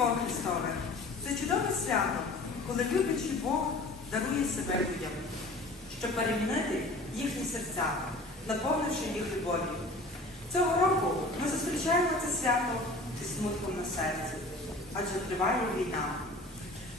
Різдво Христове це чудове свято, коли люблячий Бог дарує себе людям, щоб перемінити їхні серця, наповнивши їх любов'ю. Цього року ми зустрічаємо це свято зі смутком на серці, адже триває війна.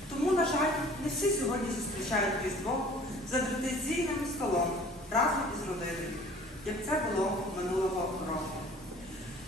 Тому, на жаль, не всі сьогодні зустрічають Різдво за традиційним столом разом із родиною, як це було минулого року.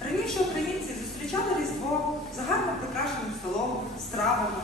Раніше українці зустрічали Різдво за гарно прикрашеним столом, стравами,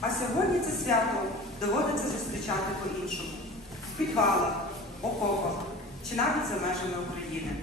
а сьогодні це свято доводиться зустрічати по-іншому в підвалах, окопах чи навіть за межами України.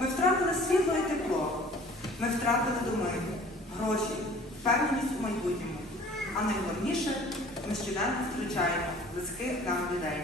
Ми втратили світло і тепло, ми втратили доми, гроші, впевненість у майбутньому. А найголовніше, ми щоденно втрачаємо близьких нам людей.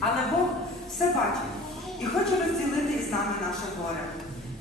Але Бог все бачить і хоче розділити із нами наше горе.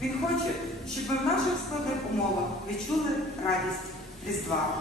Він хоче, щоб ми в наших складних умовах відчули радість Різдва.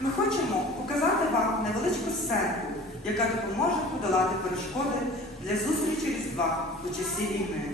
Ми хочемо показати вам невеличку сценку, яка допоможе подолати перешкоди для зустрічі Різдва у часі війни.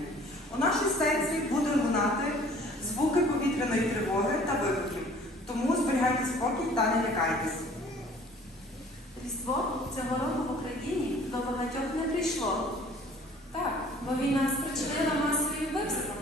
У нашій стенці буде лунати звуки повітряної тривоги та вибухів, тому зберігайте спокій та не лякайтесь. Різдво цього року в Україні до багатьох не прийшло. Так, бо війна спричинила масові вбивства.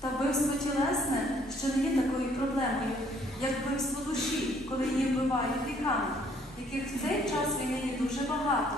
Та вбивство тілесне ще не є такою проблемою, як вбивство душі, коли її вбивають гріхами, яких в цей час війни є дуже багато.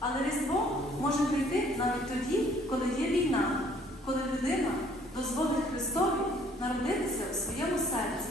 Але Різдво може прийти навіть тоді, коли є війна, коли людина дозволить Христові народитися в своєму серці.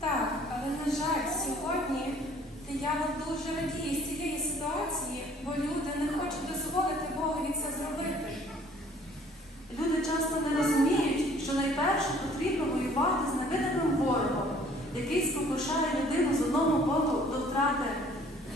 Так, але на жаль, сьогодні диявол дуже радіє з цієї ситуації, бо люди не хочуть дозволити Богові це зробити. Люди часто не розуміють, що найперше потрібно воювати з невидимим ворогом, який спокушає людину з одного боку до втрати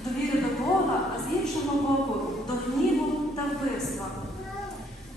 довіри до Бога, а з іншого боку до гніву та вбивства.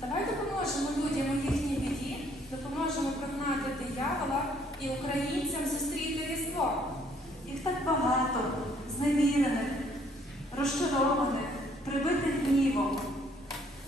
Давай допоможемо людям у їхній біді, допоможемо прогнати диявола і українцям зустріти Різдво. Їх так багато, зневірених, розчарованих, прибитих гнівом.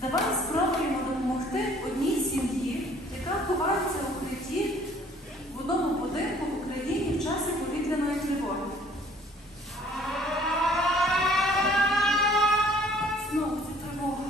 Давай спробуємо допомогти одній сім'ї, яка ховається у укритті в одному будинку в Україні в часі повітряної тривоги. Знову ця тривога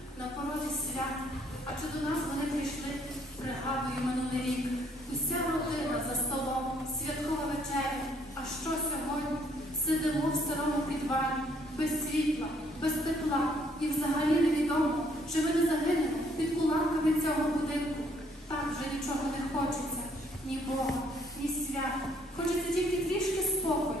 на порозі свят, адже до нас вони прийшли, пригадую минулий рік. Уся родина за столом, святкова вечеря. А що сьогодні? Сидимо в старому підвалі, без світла, без тепла, і взагалі невідомо, чи ми не загинемо під кулаками цього будинку. Так вже нічого не хочеться, ні Бога, ні свята. Хочеться тільки трішки спокою.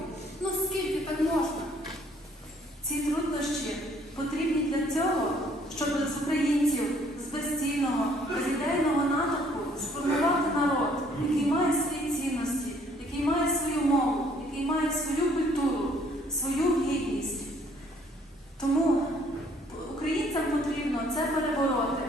Ну скільки так можна? Ці труднощі потрібні для цього, щоб з українців, з безцінного, безідейного натовпу сформувати народ, який має свої цінності, який має свою мову, який має свою культуру, свою гідність. Тому українцям потрібно це перебороти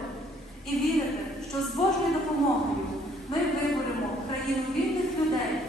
і вірити, що з Божою допомогою ми виборемо країну вільних людей.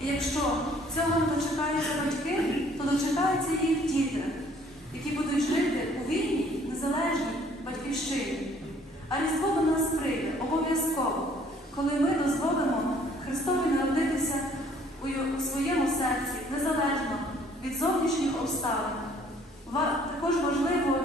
І якщо цього не дочекаються батьки, то дочекаються їх які будуть жити у вільній, незалежній батьківщині. А Різдво до нас прийде обов'язково, коли ми дозволимо Христові народитися у своєму серці, незалежно від зовнішніх обставин. Також важливо,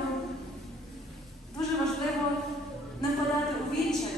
дуже важливо не впадати у відчай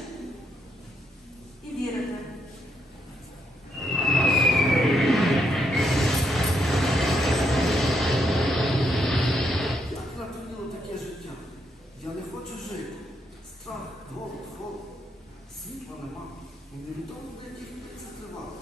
і вірити. Так надоїло таке життя. Я не хочу жити. Страх, голод, холод. Світла нема. І невідомо, де тільки це тривало.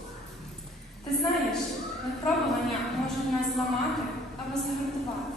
Ти знаєш, випробування можуть нас зламати або загартувати.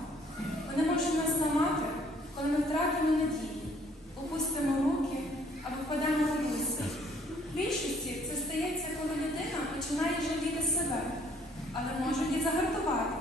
Вони можуть нас зламати, коли ми втратимо надії, опустимо руки або впадемо в люсі. В більшості це стається, коли людина починає жаліти себе, але можуть і загартувати,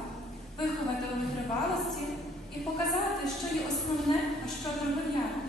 виховати у витривалості і показати, що є основне, а що другорядне.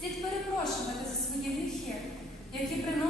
Слід перепрошувати за свої гріхи, які приносять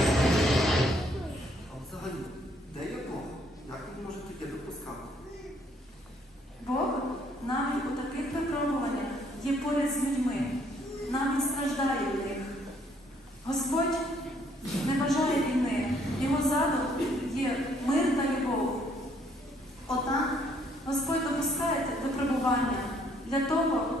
для того,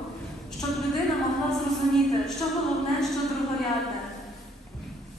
щоб людина могла зрозуміти, що головне, що другорядне,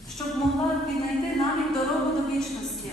щоб могла віднайти навіть дорогу до вічності.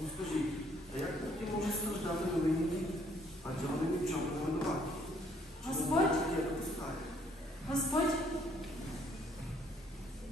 Ну а як тоді може страждати новині, адже вони ні в чому винуваті? Господь, Господь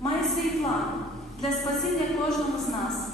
має свій план для спасіння кожного з нас.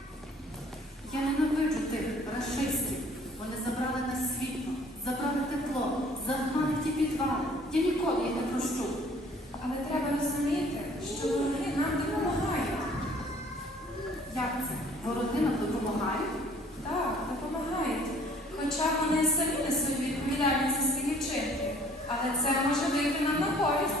вийти нам на користь.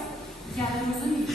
Я не розумію,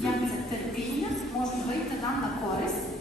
як це терпіння може вийти нам на користь.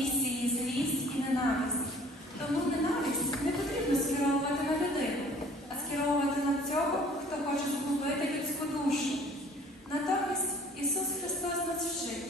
і злість і ненависть. Тому ненависть не потрібно скеровувати на людину, а скеровувати на цього, хто хоче згубити людську душу. Натомість Ісус Христос нас вчив,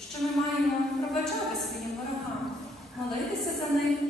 що ми маємо пробачати своїм ворогам, молитися за них.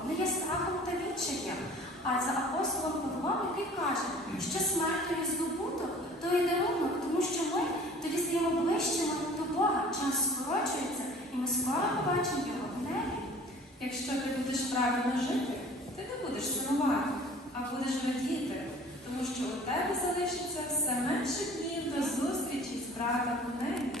будеш сумувати, а будеш радіти, тому що у тебе залишиться все менше днів до зустрічі з братом у небі.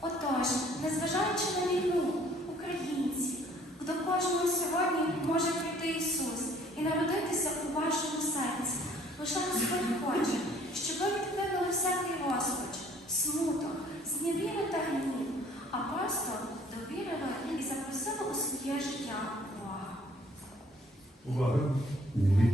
Отож, незважаючи на війну, українці, до кожного сьогодні може прийти Ісус і народитися у вашому серці. Лише Господь хоче, щоб ви відкинули всякий розпач, смуток, знівіли та гнів, а просто довірили.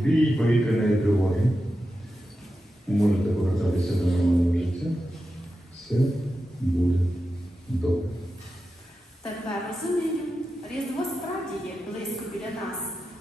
Вій повітряної тривоги. Можете повертатися до нормального життя. Все буде добре. Тепер розумію, Різдво справді є близько біля нас.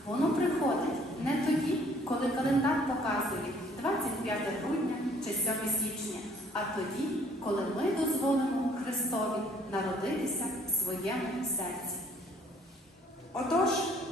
Воно приходить не тоді, коли календар показує 25 грудня чи 7 січня, а тоді, коли ми дозволимо Христові народитися в своєму серці. Отож,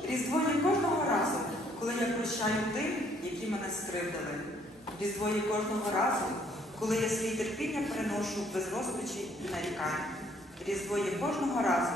Різдво є кожного разу, коли я прощаю тим, які мене скривдили. Різдво є кожного разу, коли я свої терпіння приношу без розпачі і нарікань. Різдво є кожного разу,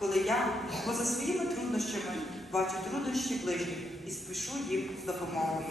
коли я поза своїми труднощами бачу труднощі ближніх і спішу їм з допомогою.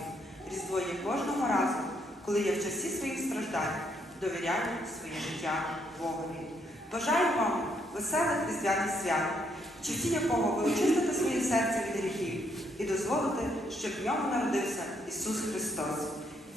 Різдво є кожного разу, коли я в часі своїх страждань довіряю своє життя Богові. Бажаю вам веселих різдвяних свят, в часі якого ви очистите своє серце від гріхів і дозволите, щоб в ньому народився Ісус Христос.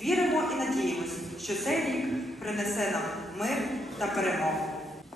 Віримо і надіємось, що цей рік принесе нам мир та перемогу.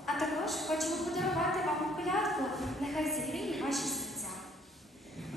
А також хочемо подарувати вам колядку, нехай зігріє ваші серця.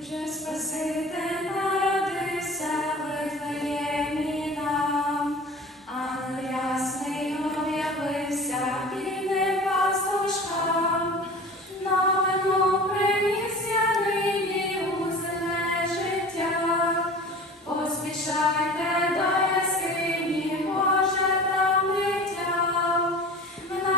Вже спасите народився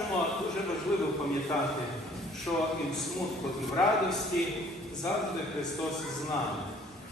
Бачимо, дуже важливо пам'ятати, що і в смутку, і в радості завжди Христос з нами.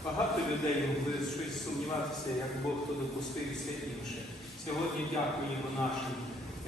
Багато людей могли щось сумніватися, як Бог то допустив все інше. Сьогодні дякуємо нашим,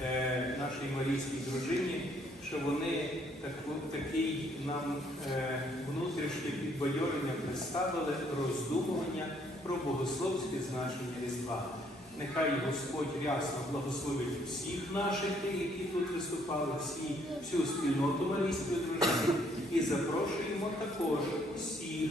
е, нашій Марійській дружині, що вони таку, такий нам е, внутрішнє підбадьорення представили роздумування про богословське значення Різдва. Нехай Господь рясно благословить всіх наших, які тут виступали, всі, всю спільноту Марійської дружини. І запрошуємо також усіх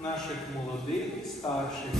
наших молодих і старших,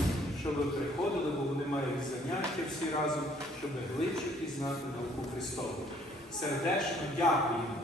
щоб приходили, бо вони мають заняття всі разом, щоб глибше пізнати науку Христову. Сердечно дякуємо.